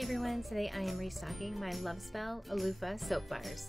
Hey everyone, today I am restocking my Love Spell Oloofa soap bars.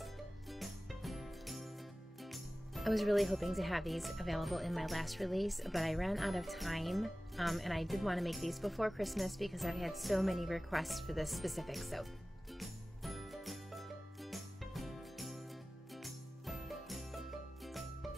I was really hoping to have these available in my last release, but I ran out of time um, and I did want to make these before Christmas because I've had so many requests for this specific soap.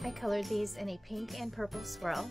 I colored these in a pink and purple swirl.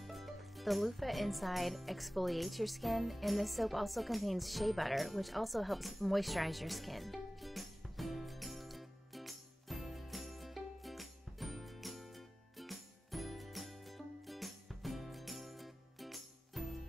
The loofah inside exfoliates your skin, and this soap also contains shea butter, which also helps moisturize your skin.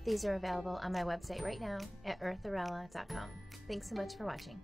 These are available on my website right now at eartharella.com. Thanks so much for watching.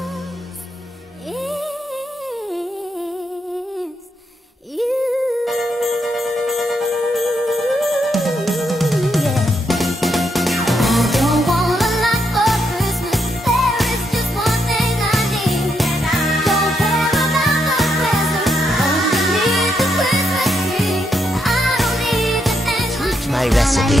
Recipe.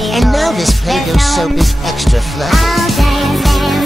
And now this Play-Doh soap is extra fluffy.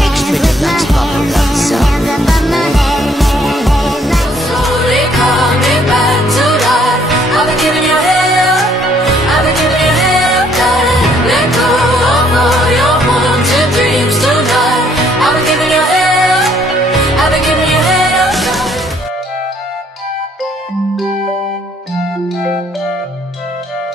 Extra deluxe bubble love soap.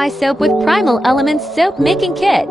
DIY soap with Primal Elements Soap Making Kit.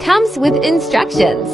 Comes with instructions.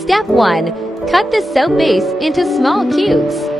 Step 1. Cut the soap base into small cubes.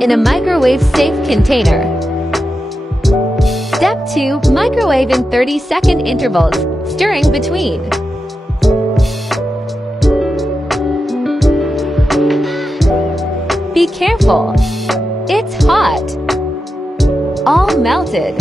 In a microwave microwave safe container. Step 2. Microwave in 30 second intervals, stirring between. Be careful. It's hot. All melted.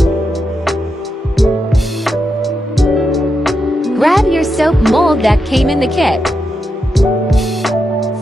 Grab your soap mold that came in the kit.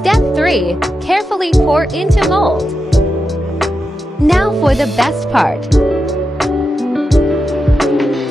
Step 3. Carefully pour into mold. Now for the best part.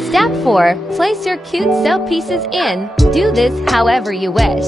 Step 4. Place your cute soap pieces in. Do this however you wish.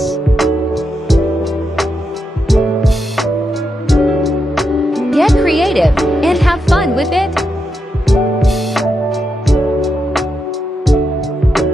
Get creative and have fun with it.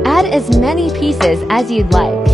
Add as many pieces as you'd like.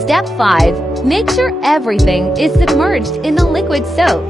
Step 5. Make sure everything is submerged in the liquid soap.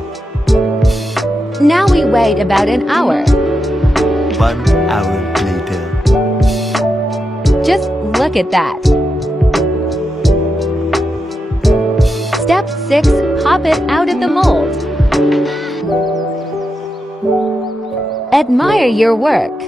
Now we wait about an hour. One hour later. Just look at that. Step 6. Pop it out of the mold. Admire your work.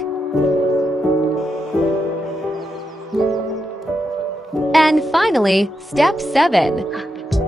Finally, step 7.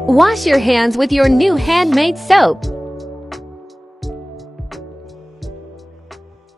Wash your hands with your new handmade soap.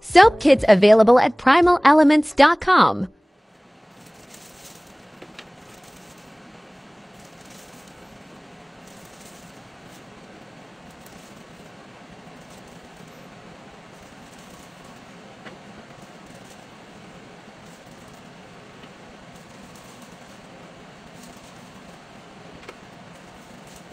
Soap kits available at primalelements.com.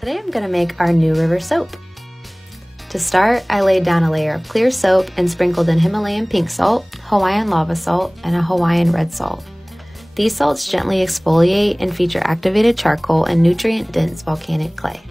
Today I'm going to make our new river soap. To start, I laid down a layer of clear soap and sprinkled in Himalayan pink salt, Hawaiian lava salt, and a Hawaiian red salt. These salts gently exfoliate and feature activated charcoal and nutrient dense volcanic clay.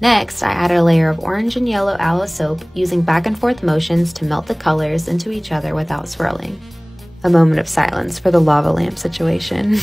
Next, I added a layer of orange and yellow aloe soap using back and forth motions to melt the colors into each other without swirling. A moment of silence for the lava lamp situation.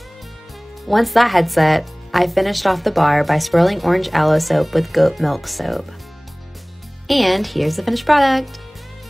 Once that had set, I finished off the bar by swirling orange aloe soap with goat milk soap. And here's the finished product.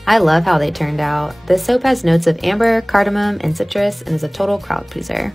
I love how they turned out. This soap has notes of amber, cardamom, and citrus and is a total crowd pleaser.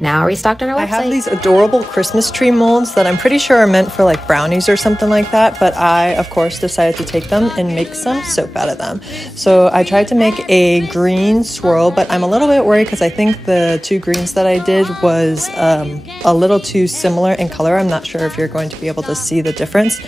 Now restocked on our website. I have these adorable Christmas tree molds that I'm pretty sure are meant for like brownies or something like that, but I, of course, decided to take them and make some soap out of them. So I tried to make a green swirl, but I'm a little bit worried because I think the two greens that I did was um, a little too similar in color. I'm not sure if you're going to be able to see the difference,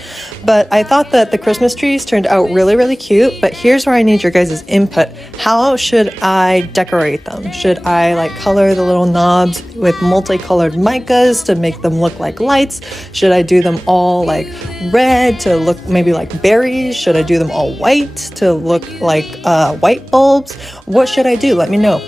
but I thought that the Christmas trees turned out really, really cute. But here's where I need your guys' input. How should I decorate them? Should I like color the little knobs with multicolored micas to make them look like lights? Should I do them all like red to look maybe like berries? Should I do them all white to look like uh, white bulbs? What should I do? Let me know.